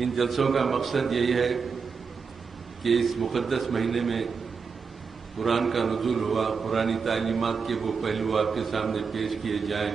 इन जलसों का मकसद यही है कि इस मुक़दस महीने में कुरान का नजूल हुआ पुरानी तालीमत के वो पहलू आपके सामने पेश किए जाएँ,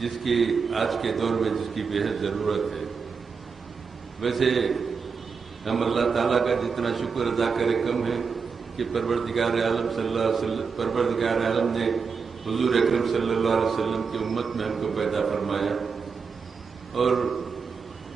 जिसकी आज के दौर में जिसकी बेहद ज़रूरत है। वैसे हम अल्लाह ताला का जितना शुक्र अदा करें, कम है कि परवरदिगार आलम वसल्लम, परवरदिगार आलम ने हुजूर अकरम अलैहि वसल्लम की उम्मत में हमको पैदा फरमाया। और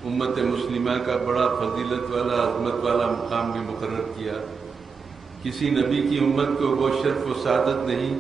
उम्मत मुस्लिमा का बड़ा फजीलत वाला, अजमत वाला मुकाम भी मुकर किया। किसी नबी की उम्मत को वो शर्फ व सादत नहीं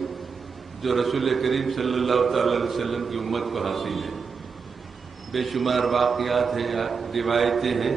जो रसूल करीम सल्लल्लाहु अलैहि की उम्मत को हासिल है। बेशुमार वाक़ात हैं रिवायतें हैं।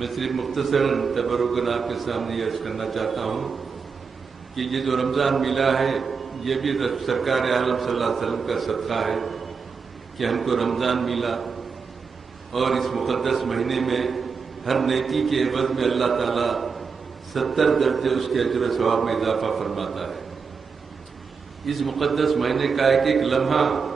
मैं सिर्फ़ मुख्तसर तबरुकन आपके सामने अर्ज़ करना चाहता हूँ कि ये जो रमज़ान मिला है, ये भी सरकार आलम सल्लल्लाहु अलैहि वसल्लम का सदका है कि हमको रमज़ान मिला। और इस मुक़दस महीने में हर नेकी के एवज में अल्लाह ताला सत्तर दर्जे उसके अजर सवाब में इजाफा फरमाता है। इस मुक़दस महीने का एक एक लम्हा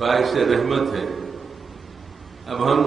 बायस रहमत है। अब हम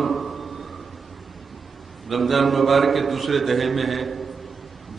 रमज़ान मुबारक के दूसरे दहे में हैं,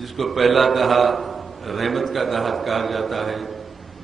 जिसको पहला दहा रहमत का दहा कहा जाता है।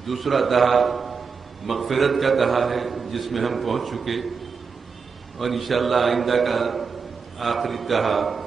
दूसरा दहा मगफरत का दहा है, जिसमें हम पहुँच चुके। और इंशाल्लाह आइंदा का आखिरी दहा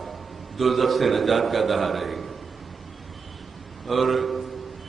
दो से नजात का दहा रहेगा। और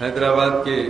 हैदराबाद के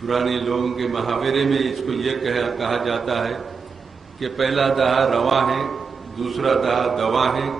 पुराने लोगों के मुहावरे में इसको ये कहा, कहा जाता है कि पहला दहा रवा है दूसरा दहा दवा है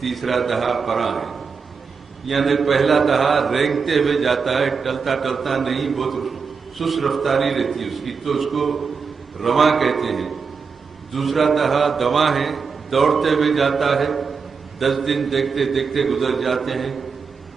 तीसरा दहा परा है। यानी पहला दहा रेंगते हुए जाता है टलता टलता नहीं बहुत सुस्त रफ्तारी रहती है उसकी। तो उसको रवा कहते हैं। दूसरा दहा दवा है, दौड़ते हुए जाता है, दस दिन देखते देखते गुजर जाते हैं।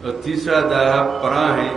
और तीसरा दहा परा है,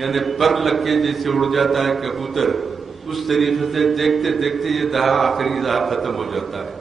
यानी पर लग के जैसे उड़ जाता है कबूतर। उस तरीके से देखते देखते ये दहा आखिरी दहा खत्म हो जाता है।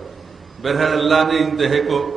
बहरहाल अल्लाह ने इन दहे को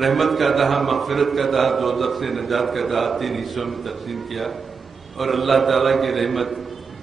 रहमत का दहा, मगफरत का दहा दो से नजात का दहा, तीन हिस्सों में तकसीम किया। और अल्लाह ताला की रहमत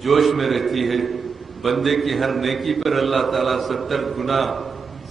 जोश में रहती है। बंदे की हर नेकी पर अल्लाह ताला सत्तर गुना,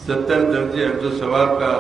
सत्तर दर्जे अर्ज़ सवाब का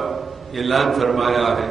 ऐलान फरमाया है।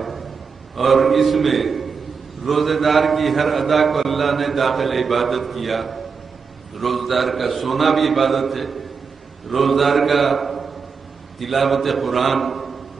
और इसमें रोजेदार की हर अदा को अल्लाह ने दाखिल इबादत किया। रोजदार का सोना भी इबादत है। रोजदार का तिलावत कुरान,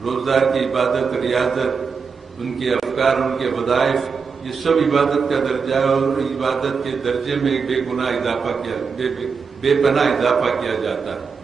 रोजदार की इबादत रियाजत उनके अफकार, उनके वदाइफ ये सब इबादत का दर्जा है और इबादत के दर्जे में बेगुना इजाफा किया बे, बे, बेपना इजाफा किया जाता है।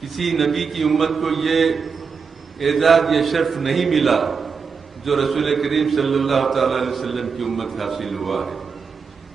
किसी नबी की उम्मत को ये एजाज ये शर्फ नहीं मिला जो रसूल करीम सल्लल्लाहु अलैहि वसल्लम की उम्मत हासिल हुआ है।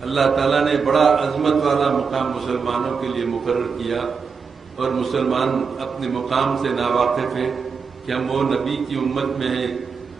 अल्लाह ताला ने बड़ा अजमत वाला मुकाम मुसलमानों के लिए मुकर किया और मुसलमान अपने मुकाम से नावाकिफ हैं कि हम वो नबी की उम्मत में हैं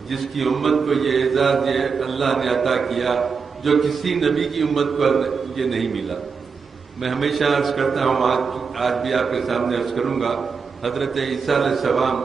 जिसकी उम्मत को ये एजाज ये अल्लाह ने अता किया, जो किसी नबी की उम्मत को ये नहीं मिला। मैं हमेशा अर्ज़ करता हूँ, आज आज भी आपके सामने अर्ज़ करूँगा, हज़रत ईसा सवाम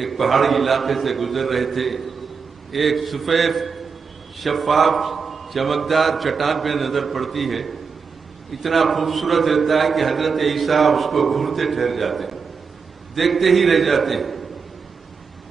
एक पहाड़ी इलाके से गुजर रहे थे। एक सफ़ेद शफाफ चमकदार चट्टान पे नज़र पड़ती है। इतना खूबसूरत रहता है कि हज़रत ईसा उसको घूरते ठहर जाते हैं, देखते ही रह जाते हैं।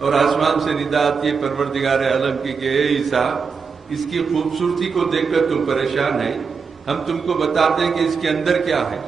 और आसमान से निदा आती है परवरदिगार आलम की कि ईसा, इसकी खूबसूरती को देखकर तुम परेशान है। हम तुमको बताते हैं कि इसके अंदर क्या है।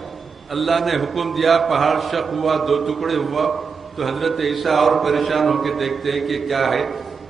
अल्लाह ने हुक्म दिया, पहाड़ शक हुआ, दो टुकड़े हुआ। तो हज़रत ईसा और परेशान होकर देखते हैं कि क्या है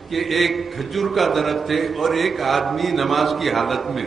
कि एक खजूर का दरख्त है और एक आदमी नमाज़ की हालत में।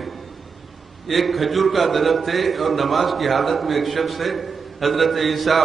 एक खजूर का दरख्त है और नमाज़ की हालत में एक शख्स है। हज़रत ईसा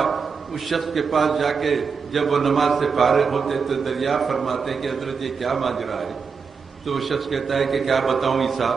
उस शख्स के पास जाके जब वो नमाज़ से फारग होते तो दरिया फरमाते कि हज़रत, ये क्या माजरा है? तो वो शख्स कहता है कि क्या बताऊँ ईसा?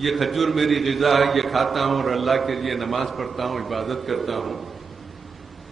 ये खजूर मेरी गजा है, ये खाता हूँ और अल्लाह के लिए नमाज़ पढ़ता हूँ, इबादत करता हूँ।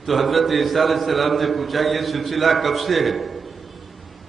तो हज़रत ईसा ने पूछा, ये सिलसिला कब से है?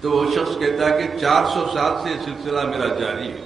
तो वो शख्स कहता है कि 400 साल से सिलसिला मेरा जारी है।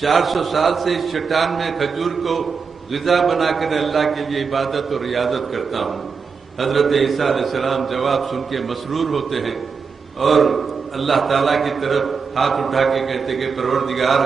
400 साल से इस चट्टान में खजूर को गजा बनाकर अल्लाह के लिए इबादत और रियादत करता हूँ। हज़रत ईसा जवाब सुन के मसरूर होते हैं और अल्लाह ताला की तरफ़ हाथ उठा के कहते कि परवरदिगार,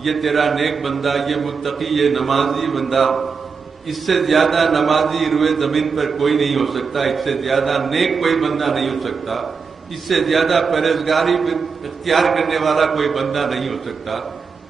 ये तेरा नेक बंदा, ये मुतकी ये नमाजी बंदा, इससे ज़्यादा नमाजी रुए ज़मीन पर कोई नहीं हो सकता, इससे ज़्यादा नेक कोई बंदा नहीं हो सकता, इससे ज़्यादा परहेजगारी इख्तियार करने वाला कोई बंदा नहीं हो सकता।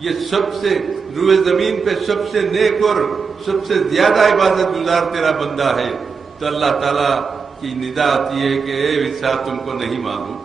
ये सबसे रुए ज़मीन पे सबसे नेक और सबसे ज़्यादा इबादत गुजार तेरा बंदा है। तो अल्लाह ताला की निदा आती है कि, ए ईसा, तुमको नहीं मालूम।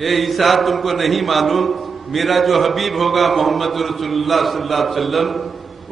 ए ईसा, तुमको नहीं मालूम, मेरा जो हबीब होगा मोहम्मद रसुल्ला वसल्लम,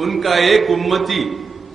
उनका एक उम्मती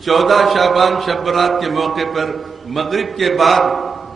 चौदह शाबान शबरात के मौके पर मगरिब के बाद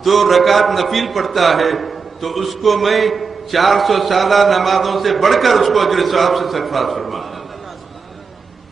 दो रकात नफील पड़ता है तो उसको मैं 400 साल नमाजों से बढ़कर उसको अजर सवाब से सरफराज फरमाता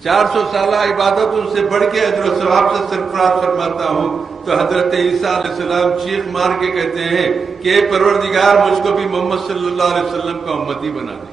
चार सौ साल इबादतों से बढ़ के अजर सवाब से सरफराज फरमाता हूँ। तो हज़रत ईसा चीख मार के कहते हैं कि परवरदिगार, मुझको भी मोहम्मद सल्लल्लाहु का उम्मती बना दे।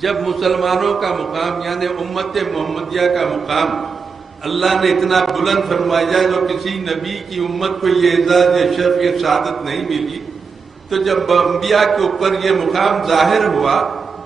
जब मुसलमानों का मुकाम, यानी उम्मत मोहम्मदिया का मुकाम, अल्लाह ने इतना बुलंद फरमाया जो किसी नबी की उम्मत को ये एजाज, या शर्फ, ये शहादत नहीं मिली तो जब अम्बिया के ऊपर ये मुकाम ज़ाहिर हुआ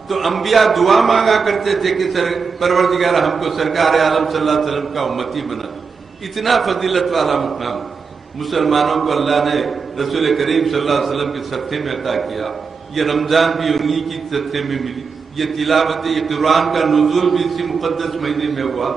तो अम्बिया दुआ मांगा करते थे कि सर, परवरदिगार, हमको सरकार आलम सल्लल्लाहु अलैहि वसल्लम का उम्मती बना इतना फजीलत वाला मुकाम। मुसलमानों को अल्लाह ने रसूल करीम सल्लल्लाहु अलैहि वसल्लम के सत्ते में अता किया। ये रमज़ान भी उन्हीं की सत्ते में मिली। ये तिलावत ये कुरान का नजूल भी इसी मुकदस महीने में हुआ।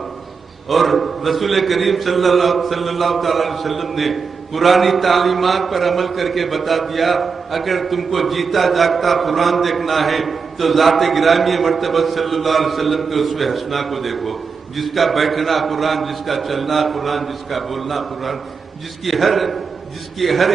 और रसूल करीम सल्लल्लाहु अलैहि वसल्लम ने पुरानी तालीमत पर अमल करके बता दिया, अगर तुमको जीता जागता कुरान देखना है तो जात गिरामी अलैहि वसल्लम के उसमें हंसना को देखो, जिसका बैठना कुरान, जिसका चलना कुरान, जिसका बोलना कुरान, जिसकी हर जिसकी हर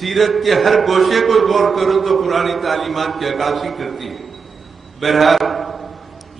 सीरत के हर गोशे को गौर करो तो पुरानी तालीमत की अकाशी करती है। बहरहाल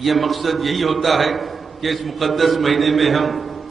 ये मकसद यही होता है कि इस मुकदस महीने में हम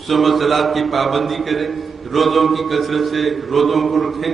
सोम सलाद की पाबंदी करें, रोजों की कसरत से रोजों को रखें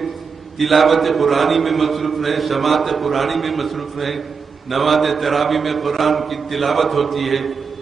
तिलावत पुरानी में मसरूफ रहें समात पुरानी में मसरूफ रहें नमाज़ तरावी में कुरान की तिलावत होती है।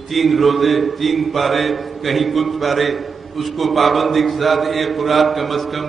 तीन रोज़े, तीन पारे, कहीं कुछ पारे, उसको पाबंदी के साथ एक कुरान कम अज कम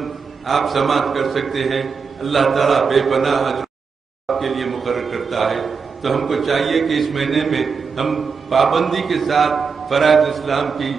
आप समाप्त कर सकते हैं। अल्लाह ताला बेपना के लिए मुकर करता है। तो हमको चाहिए कि इस महीने में हम पाबंदी के साथ फराज इस्लाम की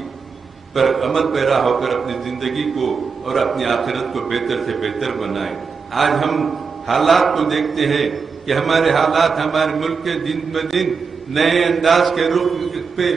पर अमल पैरा होकर अपनी ज़िंदगी को और अपनी आखिरत को बेहतर से बेहतर बनाए। आज हम हालात को देखते हैं। कि हमारे हालात, हमारे मुल्क के दिन ब दिन नए अंदाज के रूप पे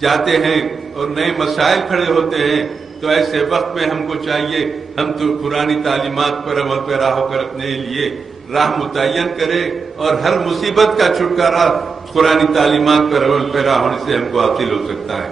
जाते हैं और नए मसाइल खड़े होते हैं तो ऐसे वक्त में हमको चाहिए, हम तो पुरानी तालीमत पर अमल पैरा होकर अपने लिए राह मुतन करे और हर मुसीबत का छुटकारा पुरानी तालीमत पर अमल पैरा होने से हमको हासिल हो सकता है।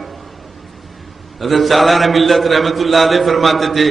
हज़रत सालाना मिल्लत रहमत फरमाते थे,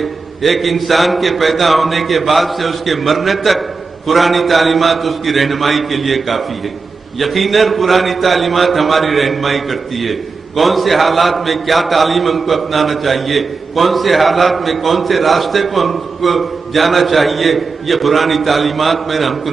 एक इंसान के पैदा होने के बाद से उसके मरने तक पुरानी तालीमत उसकी रहनमाई के लिए काफ़ी है। यकीन पुरानी तालीमत हमारी रहनमाई करती है। कौन से हालात में क्या तालीम हमको अपनाना चाहिए? कौन से हालात में कौन से रास्ते को हमको जाना चाहिए? ये पुरानी तालीमत में हमको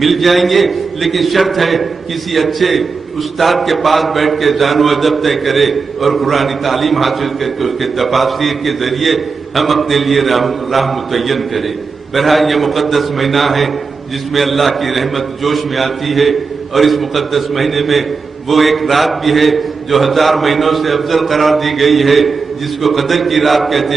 मिल जाएँगे, लेकिन शर्त है किसी अच्छे उस्ताद के पास बैठ के जानो अदब तय करे और पुरानी तालीम हासिल करके उसके तफासिर के ज़रिए हम अपने लिए राह मुतन करें। बहरहाल ये मुकदस महीना है, जिसमें अल्लाह की रहमत जोश में आती है, और इस मुकदस महीने में वो एक रात भी है, जो हज़ार महीनों से अफजल करार दी गई है, जिसको कदर की रात कहते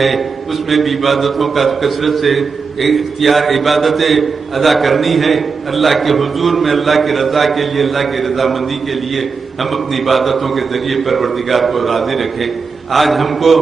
हैं। उसमें भी इबादतों का कसरत से इख्तियार, इबादतें अदा करनी है। अल्लाह के हजूर में अल्लाह की रजा के लिए, अल्लाह की रजामंदी के लिए हम अपनी इबादतों के ज़रिए परवरदिगार को राज़ी रखें। आज हमको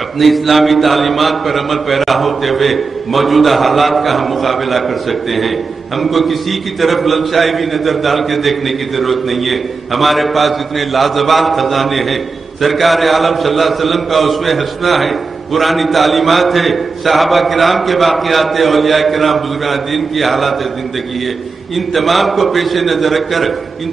अपनी इस्लामी तालीमत पर अमल पैरा होते हुए मौजूदा हालात का हम मुकाबला कर सकते हैं। हमको किसी की तरफ़ ललचाई भी नज़र डाल के देखने की ज़रूरत नहीं है। हमारे पास इतने लाजवाब खजाने हैं सरकार आलम वसल्लम का उसमें हंसना है, पुरानी तालीमत है, साहबा कराम के वाकयात है अलिया कराम बुज़ुर्ग दिन की हालात ज़िंदगी है। इन तमाम को पेश नज़र रखकर, इन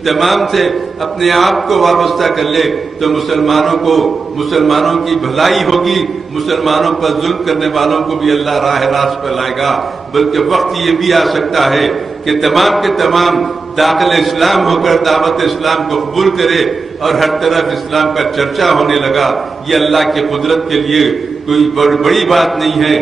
तमाम से अपने आप को वाबस्ता कर ले तो मुसलमानों को, मुसलमानों की भलाई होगी, मुसलमानों पर जुल्म करने वालों को भी अल्लाह राह रास पर लाएगा। बल्कि वक्त ये भी आ सकता है कि तमाम के तमाम दाखिल इस्लाम होकर दावत इस्लाम को कबूल करे और हर तरफ़ इस्लाम का चर्चा होने लगा। ये अल्लाह के कुदरत के लिए कोई बड़, बड़ी बात नहीं है।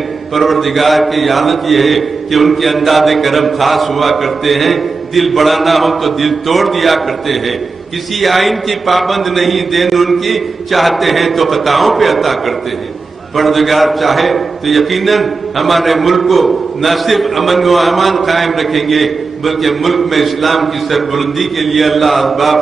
परवरदिगार की हालत ये है कि उनके अंदाज करम खास हुआ करते हैं। दिल बड़ा ना हो तो दिल तोड़ दिया करते हैं। किसी आइन की पाबंद नहीं देन उनकी चाहते हैं तो खताओं पे अता करते हैं। परदगार चाहे तो यकीनन हमारे मुल्क को न सिर्फ़ अमन व अमान कायम रखेंगे, बल्कि मुल्क में इस्लाम की सरबुलंदी के लिए अल्लाह असबाब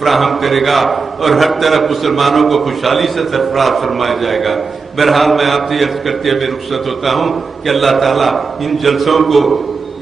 फ्राहम करेगा और हर तरफ़ मुसलमानों को खुशहाली से सरफराज फरमाया जाएगा। बहरहाल मैं आपसे अर्ज़ करते हुए रुख्सत होता हूँ कि अल्लाह ताला इन जलसों को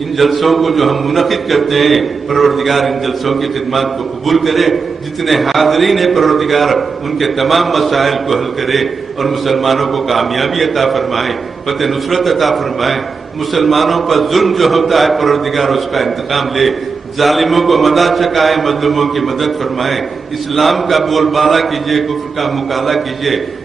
इन जलसों को जो हम मुनद करते हैं, परवरदिगार इन जलसों की खिदमत को कबूल करे, जितने हाजरीन है परवरदिगार, उनके तमाम मसाइल को हल करे और मुसलमानों को कामयाबी अता फरमाए, फतेह नुसरत अता फरमाए। मुसलमानों पर जुल्म जो होता है, परवरदिगार उसका इंतकाम ले जालिमों को मदा चकाए, मजलूमों की मदद फरमाए। इस्लाम का बोलबाला कीजिए, कुफर का मुकाला कीजिए।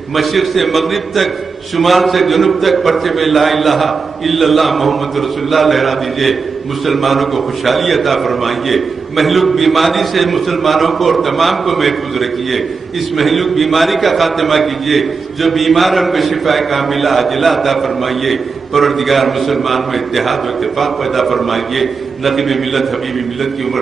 मशरक से मगरब तक, शुमाल से जुनूब तक पर्चे में ला इला मोहम्मद रसुल्ला लहरा दीजिए। मुसलमानों को खुशहाली अता फरमाइए। महलूक बीमारी से मुसलमानों को और तमाम को महफूज रखिए। इस महलूक बीमारी का खात्मा कीजिए, जो बीमार उनको शिफा कामिला अजिला अता फरमाइए। परदिगार मुसलमान में इतिहाद व इतफाक पैदा फरमाइए। नकीब मिलत, हबीबी मिलत की उम्र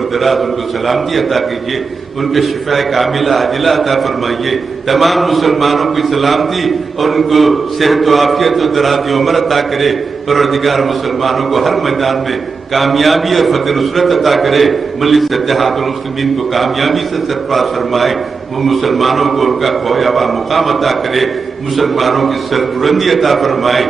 दराज, उनको सलामती अता कीजिए। उनके शिफा कामिला अजिला अता फरमाइए। तमाम मुसलमानों की सलामती और उनको सेहत आफियत और दराजी उम्र अता करे परदिगार मुसलमानों को हर मैदान में कामयाबी और फतेह नुसरत अता करे, मलिक सत्यात मुस्लिमीन को कामयाबी से सरफराज फरमाए, वो मुसलमानों को उनका खोया हुआ मुकाम अता करे, मुसलमानों की सरबुलंदी अता फरमाए,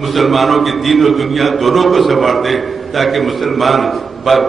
मुसलमानों की दीन और दुनिया दोनों को संवार दे। ताकि मुसलमान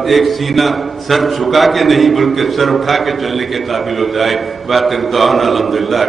एक सीना सर झुका के नहीं, बल्कि सर उठा के चलने के काबिल हो जाए। वाकई अलहमदिल्ला